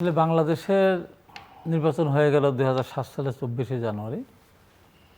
আসলে বাংলাদেশের নির্বাচন হয়ে গেল দুই সালে চব্বিশে জানুয়ারি।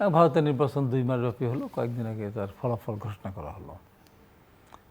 ভারতের নির্বাচন দুই মাস ব্যাপী হলো, কয়েকদিন আগে তার ফলাফল ঘোষণা করা হলো।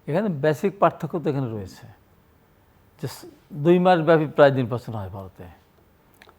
এখানে বেসিক পার্থক্য তো এখানে রয়েছে। যে দুই মাস ব্যাপী প্রায় নির্বাচন হয় ভারতে।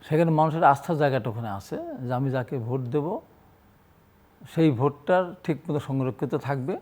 সেখানে মানুষের আস্থার জায়গাটা ওখানে আছে যে আমি যাকে ভোট দেব, সেই ভোটটার ঠিকমতো সংরক্ষিত থাকবে।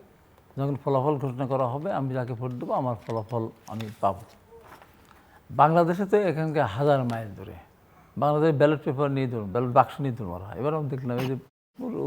যখন ফলাফল ঘোষণা করা হবে, আমি যাকে ভোট দেবো, আমার ফলাফল আমি পাবো। বাংলাদেশে তো এখানকার হাজার মাইল দূরে। বাংলাদেশে ব্যালট পেপার নিয়ে ধরুন ব্যালট বাক্স নিয়ে ধরুন হয়। এবার আমি দেখলাম এই যে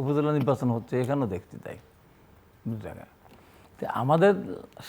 উপজেলা নির্বাচন হচ্ছে, এখানেও দেখতে তাই। জায়গায়। তো আমাদের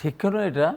শিক্ষণীয় এটা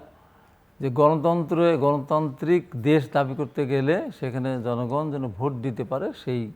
যে গণতন্ত্রে, গণতান্ত্রিক দেশ দাবি করতে গেলে সেখানে জনগণ যেন ভোট দিতে পারে, সেই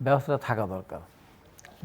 ব্যবস্থাটা থাকা দরকার।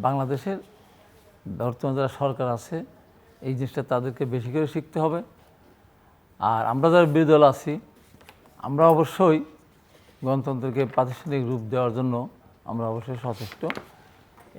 বাংলাদেশের বর্তমান যারা সরকার আছে, এই জিনিসটা তাদেরকে বেশি করে শিখতে হবে। আর আমরা যারা বিরোধী দল আছি আমরা অবশ্যই গণতন্ত্রকে প্রাতিষ্ঠানিক রূপ দেওয়ার জন্য আমরা অবশ্যই সচেষ্ট।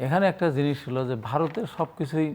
এখানে একটা জিনিস ছিল যে ভারতের সব কিছুই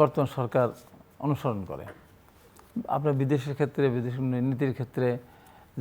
বর্তমান সরকার অনুসরণ করে। আপনার বিদেশের ক্ষেত্রে, বিদেশি নীতির ক্ষেত্রে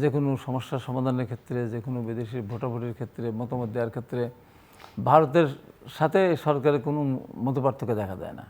যে কোনো সমস্যার সমাধানের ক্ষেত্রে যে কোনো বিদেশি ভোটাভুটির ক্ষেত্রে, মতামত দেওয়ার ক্ষেত্রে, ভারতের সাথে সরকারের কোনো মতপার্থক্য দেখা যায় না।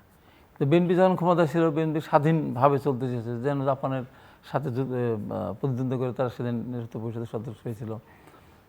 তো বিএনপি যখন ক্ষমতা ছিল, বিএনপি স্বাধীনভাবে চলতে চেয়েছে, যেন জাপানের সাথে যুদ্ধ- এ, বা প্রতিদ্বন্দ্বিতা করে তারা সেদিন নেতৃত্ব পরিষদের সদস্য হয়েছিল।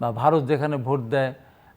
বা ভারত যেখানে ভোট দেয়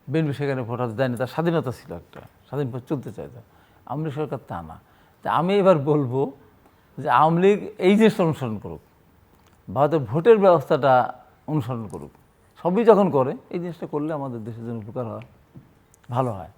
বিএনপি সেখানে ভোট হাতে দেয়নি তার স্বাধীনতা ছিল একটা। স্বাধীন চলতে চাইতো। আওয়ামী লীগ সরকার তা না। তা আমি এবার বলব যে আওয়ামী লীগ এই জিনিসটা অনুসরণ করুক ভারতের ভোটের ব্যবস্থাটা অনুসরণ করুক সবই যখন করে এই জিনিসটা করলে আমাদের দেশের জন্য উপকার হয় ভালো হয়।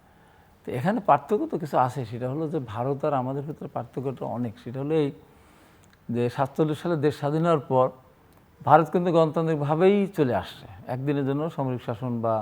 তো এখানে পার্থক্য তো কিছু আছে সেটা হলো যে ভারত আর আমাদের ভিতরে পার্থক্যটা অনেক। সেটা হলো এই যে সাতচল্লিশ সালে দেশ স্বাধীন হওয়ার পর ভারত কিন্তু গণতান্ত্রিকভাবেই চলে আসছে। একদিনের জন্য সামরিক শাসন বা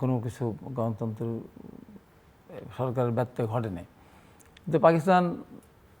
কোনো কিছু গণতন্ত্র সরকারের ব্যত্যয় ঘটেনি। কিন্তু পাকিস্তান,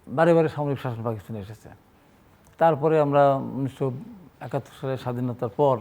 বারে বারে সামরিক শাসন পাকিস্তানে এসেছে। তারপরে আমরা উনিশশো একাত্তর সালে স্বাধীনতার পর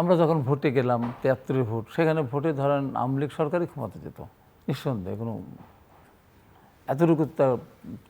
আমরা যখন ভোটে গেলাম, তিয়াত্তরের ভোট, সেখানে ভোটে ধরেন আওয়ামী লীগ সরকারই ক্ষমতা যেত। নিঃসন্দেহে কোনো, এতটুকু তার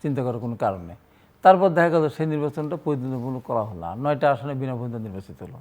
চিন্তা করার কোনো কারণ নেই। তারপর দেখা গেল সেই নির্বাচনটা প্রতিদ্বন্দ্বিমূলক করা হলো আর নয়টা আসনে বিনা প্রতিদ্বন্দ্বিতা নির্বাচিত হলো।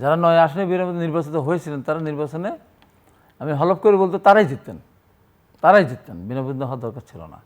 যারা নয় আসনে বিনা নির্বাচিত হয়েছিলেন তারা নির্বাচনে আমি হলফ করে বলতে তারাই জিততেন। তারাই জিততেন। বিনা প্রতিদ্বন্দ্বী হওয়ার দরকার ছিল না।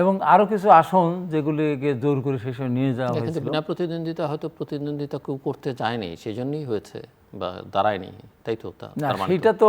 এবং আরও কিছু আসন যেগুলিকে জোর করে সেই সময় নিয়ে যাওয়া হয়েছিল। বিনা প্রতিদ্বন্দ্বিতা হয়তো প্রতিদ্বন্দ্বিতা কেউ করতে চায়নি সেই জন্যই হয়েছে বা দাঁড়ায়নি তাই তো না মানে তো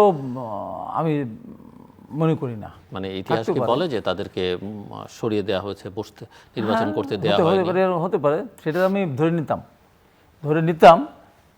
আমি মনে করি না। মানে ইতিহাস কি বলে যে তাদেরকে সরিয়ে দেওয়া হয়েছে বসতে নির্বাচন করতে দেওয়া হতে হয়নি। হতে পারে হতে পারে। সেটা আমি ধরে নিতাম। ধরে নিতাম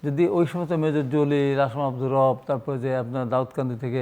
যদি ওই সমস্ত মেজর জলি রাসম আব্দুর রব তারপরে যে আপনার দাউদকান্দি থেকে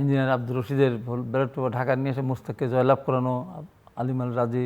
ইঞ্জিনিয়ার আব্দুর রশিদের ব্যালট পেপার ঢাকা নিয়ে এসে মুস্তাককে জয়লাভ করানো আলিম আল রাজি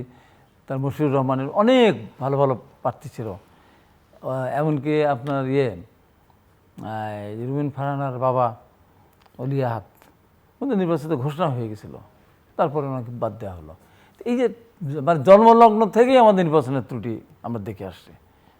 তার মশিউর রহমানের অনেক ভালো ভালো প্রার্থী ছিল। এমনকি আপনার ইয়ে রুবিন ফারহানার বাবা অলিয়াহাত কিন্তু নির্বাচিত ঘোষণা হয়ে গেছিল। তারপরে ওনাকে বাদ দেওয়া হলো। এই যে মানে জন্মলগ্ন থেকেই আমাদের নির্বাচনের ত্রুটি আমরা দেখে আসছি।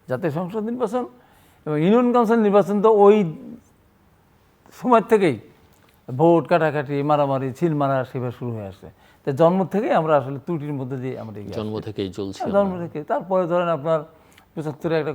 জাতীয় সংসদ নির্বাচন এবং ইউনিয়ন কাউন্সিল নির্বাচন তো ওই সময় থেকেই ভোট কাটাকাটি মারামারি ছিল মারা সেভাবে শুরু হয়ে আসছে। তাই জন্ম থেকেই আমরা আসলে ত্রুটির মধ্যে দিয়ে আমরা এগিয়ে জন্ম থেকেই জ্বলছে হ্যাঁ, জন্ম থেকে তারপরে ধরেন আপনার পঁচাত্তরে একটা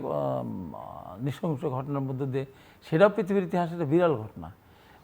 নৃশংস ঘটনার মধ্যে দিয়ে সেটাও পৃথিবীর ইতিহাসে একটা বিরাল ঘটনা।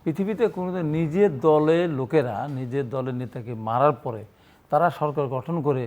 পৃথিবীতে কোনোদিন নিজের দলের লোকেরা, নিজের দলের নেতাকে মারার পরে তারা সরকার গঠন করে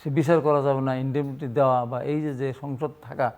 সে বিচার করা যাবে না ইন্ডেমনিটি দেওয়া বা এই যে যে সংসদ থাকা,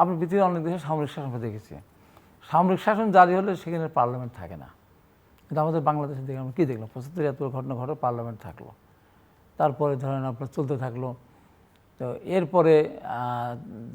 আমরা পৃথিবীর অনেক দেশে সামরিক শাসন দেখেছি। সামরিক শাসন জারি হলে সেখানে পার্লামেন্ট থাকে না। কিন্তু আমাদের বাংলাদেশে দেখে আমরা কী দেখলাম? পঁচাত্তর এত ঘটনা ঘটে পার্লামেন্ট থাকল। তারপরে ধরেন আপনার চলতে থাকল। তো এরপরে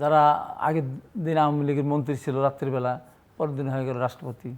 যারা আগের দিন আওয়ামী লীগের মন্ত্রী ছিল রাত্রিবেলা, পরের দিন হয়ে গেল রাষ্ট্রপতি।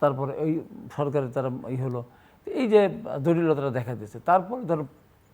তারপরে ওই সরকারের তারা ই হলো। এই যে জটিলতাটা দেখা দিয়েছে। তারপরে ধরো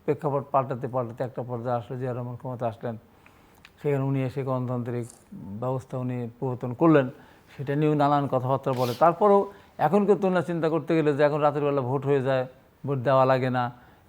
প্রেক্ষাপট পাল্টাতে পাল্টাতে একটা পর্যায়ে আসলে জিয়া রহমান ক্ষমতা আসলেন। সেখানে উনি এসে গণতান্ত্রিক ব্যবস্থা উনি প্রবর্তন করলেন। সেটা নিয়েও নানান কথাবার্তা বলে। তারপরেও এখনকার তুলনা চিন্তা করতে গেলে যে এখন রাতের বেলা ভোট হয়ে যায়, ভোট দেওয়া লাগে না,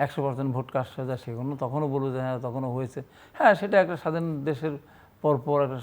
একশো পার্সেন্ট ভোট কাস্ট হয়ে যায়, সেগুলো তখনও বলব যে হ্যাঁ তখনও হয়েছে। হ্যাঁ সেটা একটা স্বাধীন দেশের পরপর একটা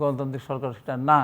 গণতান্ত্রিক সরকার সেটা না।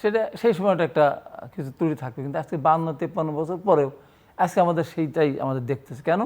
সেটা, সেই সময়টা একটা কিছু ত্রুটি থাকবে কিন্তু আজকে বান্ন, তেপ্পান্ন বছর পরেও আজকে আমাদের সেইটাই আমাদের দেখতেছে। কেন?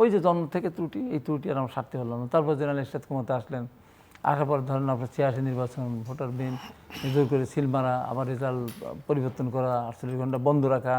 ওই যে জন্ম থেকে ত্রুটি, এই ত্রুটি আর আমরা সারতে পারলাম না। তারপর জেনারেল ইস্টাদ ক্ষমতা আসলেন। আসার পর ধরেন আপনার ছিয়াশি নির্বাচন, ভোটার বিন জোর করে সিল মারা, আবার রেজাল্ট পরিবর্তন করা, আটচল্লিশ ঘণ্টা বন্ধ রাখা,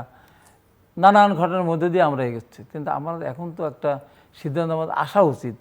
নানান ঘটনার মধ্যে দিয়ে আমরা এগোচ্ছি। কিন্তু আমার এখন তো একটা সিদ্ধান্ত আমাদের আসা উচিত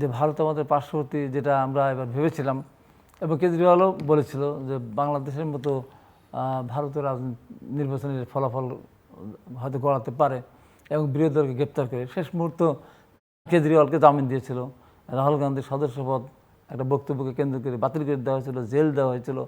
যে ভারত আমাদের পার্শ্ববর্তী যেটা আমরা এবার ভেবেছিলাম এবং কেজরিওয়ালও বলেছিল যে বাংলাদেশের মতো ভারতের নির্বাচনের ফলাফল হয়তো গড়াতে পারে এবং বিরোধী দলকে গ্রেপ্তার করে। শেষ মুহূর্ত কেজরিওয়ালকে জামিন দিয়েছিল। রাহুল গান্ধীর সদস্যপদ একটা বক্তব্যকে কেন্দ্র করে বাতিল করে দেওয়া হয়েছিল, জেল দেওয়া হয়েছিল।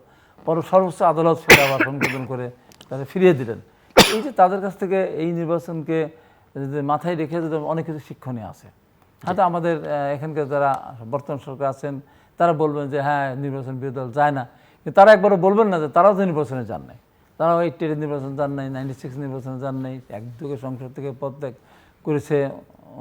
পরে সর্বোচ্চ আদালত সেটা আবার সংশোধন করে তাদের ফিরিয়ে দিলেন। এই যে তাদের কাছ থেকে এই নির্বাচনকে মাথায় রেখে অনেক কিছু শিক্ষণীয় আছে, হয়তো আমাদের এখানকার যারা বর্তমান সরকার আছেন তারা বলবেন যে হ্যাঁ নির্বাচন বিরোধী দল যায় না। কিন্তু তারা একবারও বলবেন না যে তারাও তো নির্বাচনে যান নাই। তারাও এইটের নির্বাচন যান নাই নাইনটি সিক্স নির্বাচনে যান নাই একদিকে সংসদ থেকে পদত্যাগ করেছে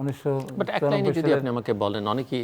উনিশশো বাট এক লাইনে যদি আপনি আমাকে বলেন অনেকেই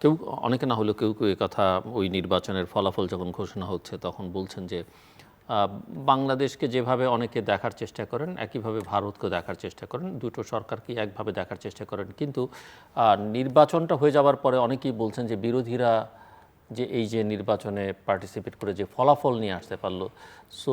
কেউ অনেকে না হলেও কেউ কেউ কথা ওই নির্বাচনের ফলাফল যখন ঘোষণা হচ্ছে তখন বলছেন যে বাংলাদেশকে যেভাবে অনেকে দেখার চেষ্টা করেন একইভাবে ভারতকে দেখার চেষ্টা করেন। দুটো সরকারকে একভাবে দেখার চেষ্টা করেন। কিন্তু নির্বাচনটা হয়ে যাওয়ার পরে অনেকেই বলছেন যে বিরোধীরা যে এই যে নির্বাচনে পার্টিসিপেট করে যে ফলাফল নিয়ে আসতে পারল। সো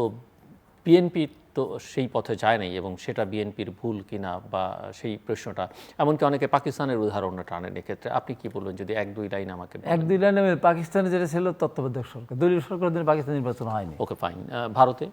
বিএনপি তো সেই পথে যায় নাই এবং সেটা বিএনপির ভুল কিনা বা সেই প্রশ্নটা এমনকি অনেকে পাকিস্তানের উদাহরণটা টানেন এক্ষেত্রে। আপনি কি বলবেন যদি এক দুই লাইন আমাকে এক দুই লাইনে পাকিস্তানে যেটা ছিল তত্ত্বাবধায়ক সরকার দলীয় সরকার পাকিস্তান নির্বাচন হয়নি। ওকে ফাইন ভারতে?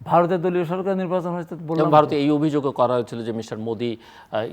ভারতের দলীয় সরকার নির্বাচন হয়েছে বললাম ভারতে এই অভিযোগও করা হয়েছিল যে মিস্টার মোদি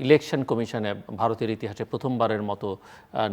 ইলেকশন কমিশনে ভারতের ইতিহাসে প্রথমবারের মতো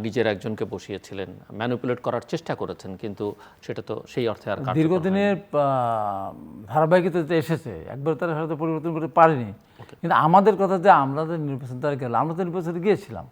নিজের একজনকে বসিয়েছিলেন। ম্যানিপুলেট করার চেষ্টা করেছেন কিন্তু সেটা তো সেই অর্থে আর দীর্ঘদিনের আহ, ধারাবাহিকতাতে এসেছে একবার তারা হয়তো পরিবর্তন করতে পারেনি। কিন্তু আমাদের কথা যে আমরা যে নির্বাচন তারিখ গেলাম আমরা তো নির্বাচনে গিয়েছিলাম।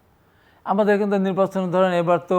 আমাদের কিন্তু নির্বাচন ধরেন এবার তো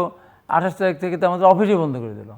আঠাশ তারিখ থেকে তো আমাদের অফিসই বন্ধ করে দিল।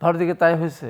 ভারত দিকে তাই হয়েছে।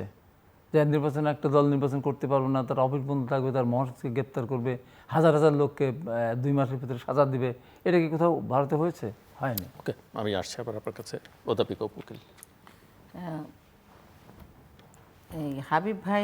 যে নির্বাচনে একটা দল নির্বাচন করতে পারবে না তার অফিস বন্ধ থাকবে তার মহাসচিবকে গ্রেপ্তার করবে হাজার হাজার লোককে দুই মাসের ভিতরে সাজা দিবে। এটা কি কোথাও ভারতে হয়েছে? হয়নি। ওকে আমি আসছি আবার আপনার কাছে। অধ্যাপিকা উকিল এই হাবিব ভাই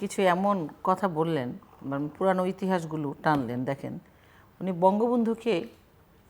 কিছু এমন কথা বললেন মানে পুরানো ইতিহাসগুলো টানলেন দেখেন। উনি বঙ্গবন্ধুকে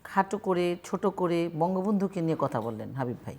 খাটো করে ছোট করে বঙ্গবন্ধুকে নিয়ে কথা বললেন হাবিব ভাই।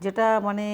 যেটা মানে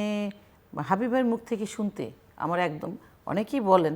হাবিব ভাইয়ের মুখ থেকে শুনতে আমার একদম অনেকেই বলেন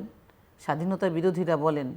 স্বাধীনতা বিরোধীরা বলেন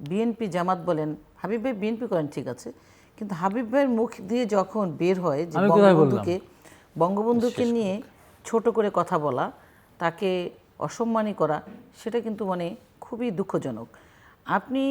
বিএনপি জামাত বলেন হাবিব ভাই বিএনপি করেন ঠিক আছে। কিন্তু হাবিব ভাইয়ের মুখ দিয়ে যখন বের হয় যে? বঙ্গবন্ধুকে বঙ্গবন্ধুকে নিয়ে ছোট করে কথা বলা তাকে অসম্মানী করা সেটা কিন্তু মানে খুবই দুঃখজনক। আপনি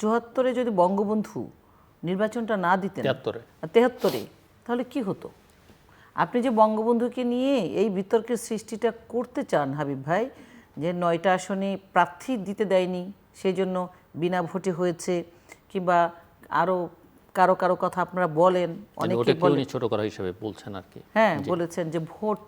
চুয়াত্তরে যদি বঙ্গবন্ধু নির্বাচনটা না দিতেন তেহাত্তরে তাহলে কি হতো? আপনি যে বঙ্গবন্ধুকে নিয়ে এই বিতর্কের সৃষ্টিটা করতে চান হাবিব ভাই যে নয়টা আসনে প্রার্থী দিতে দেয়নি সেই জন্য বিনা ভোটে হয়েছে কিংবা আরও কারও কারও কথা আপনারা বলেন অনেকে ওটাকে উনি ছোট করা হিসেবে বলছেন আর কি। হ্যাঁ বলেছেন যে ভোট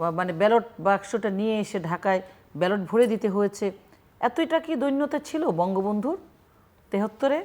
বা মানে ব্যালট বাক্সটা নিয়ে এসে ঢাকায় ব্যালট ভরে দিতে হয়েছে। এতটা কি দৈন্যতা ছিল বঙ্গবন্ধুর তেহাত্তরে?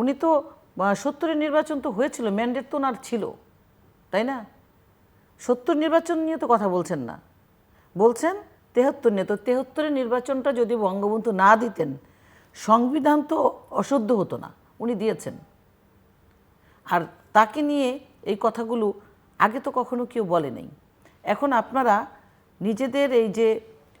উনি তো সত্তরের নির্বাচন তো হয়েছিল ম্যান্ডেট তো ওনার ছিল তাই না? সত্তর নির্বাচন নিয়ে তো কথা বলছেন না। বলছেন তেহাত্তর নিয়ে। তো তেহাত্তরের নির্বাচনটা যদি বঙ্গবন্ধু না দিতেন, সংবিধান তো অশুদ্ধ হতো না, উনি দিয়েছেন। আর তাকে নিয়ে এই কথাগুলো আগে তো কখনো কেউ বলে নেই। এখন আপনারা নিজেদের এই যে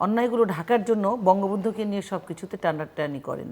অন্যায়গুলো ঢাকার জন্য বঙ্গবন্ধুকে নিয়ে সব কিছুতে টানাটানি করেন।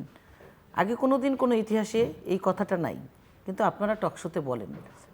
আগে কোনো দিন কোনো ইতিহাসে এই কথাটা নাই, কিন্তু আপনারা টকশোতে বলেন।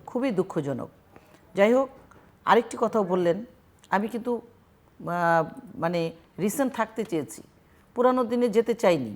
খুবই দুঃখজনক। যাই হোক আরেকটি কথাও বললেন, আমি কিন্তু মানে রিসেন্ট থাকতে চেয়েছি। পুরানো দিনে যেতে চাইনি,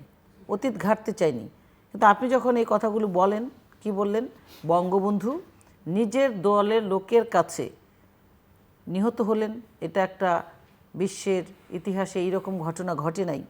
অতীত ঘাটতে চাইনি। কিন্তু আপনি যখন এই কথাগুলো বলেন, কি বললেন? বঙ্গবন্ধু নিজের দলের লোকের কাছে নিহত হলেন, এটা একটা বিশ্বের ইতিহাসে এইরকম ঘটনা ঘটে নাই।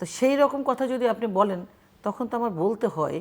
তো সেই রকম কথা যদি আপনি বলেন, তখন তো আমার বলতে হয়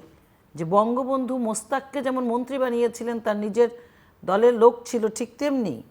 যে বঙ্গবন্ধু মোস্তাককে যেমন মন্ত্রী বানিয়েছিলেন, তার নিজের দলের লোক ছিল ঠিক তেমনি।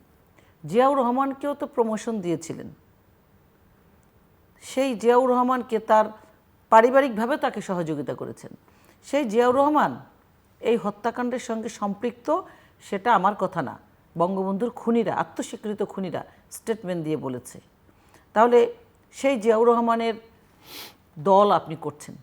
জিয়াউর রহমানকেও তো প্রমোশন দিয়েছিলেন। সেই জিয়াউর রহমানকে তার পারিবারিকভাবে তাকে সহযোগিতা করেছেন। সেই জিয়াউর রহমান এই হত্যাকাণ্ডের সঙ্গে সম্পৃক্ত, সেটা আমার কথা না। বঙ্গবন্ধুর খুনিরা, আত্মস্বীকৃত খুনিরা স্টেটমেন্ট দিয়ে বলেছে। তাহলে সেই জিয়াউর রহমানের দল আপনি করছেন।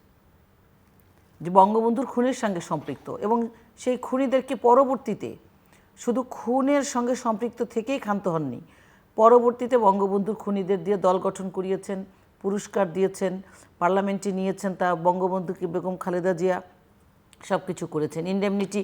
যে বঙ্গবন্ধুর খুনের সঙ্গে সম্পৃক্ত এবং সেই খুনিদেরকে পরবর্তীতে শুধু খুনের সঙ্গে সম্পৃক্ত থেকেই ক্ষান্ত হননি। পরবর্তীতে বঙ্গবন্ধুর খুনিদের দিয়ে দল গঠন করিয়েছেন, পুরস্কার দিয়েছেন, পার্লামেন্টে নিয়েছেন তা বঙ্গবন্ধুকে বেগম খালেদা জিয়া সব কিছু করেছেন। ইন্ডেমনিটি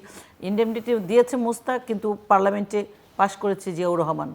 ইন্ডেমনিটি দিয়েছে মোস্তাক, কিন্তু পার্লামেন্টে পাশ করেছে জিয়াউর রহমান।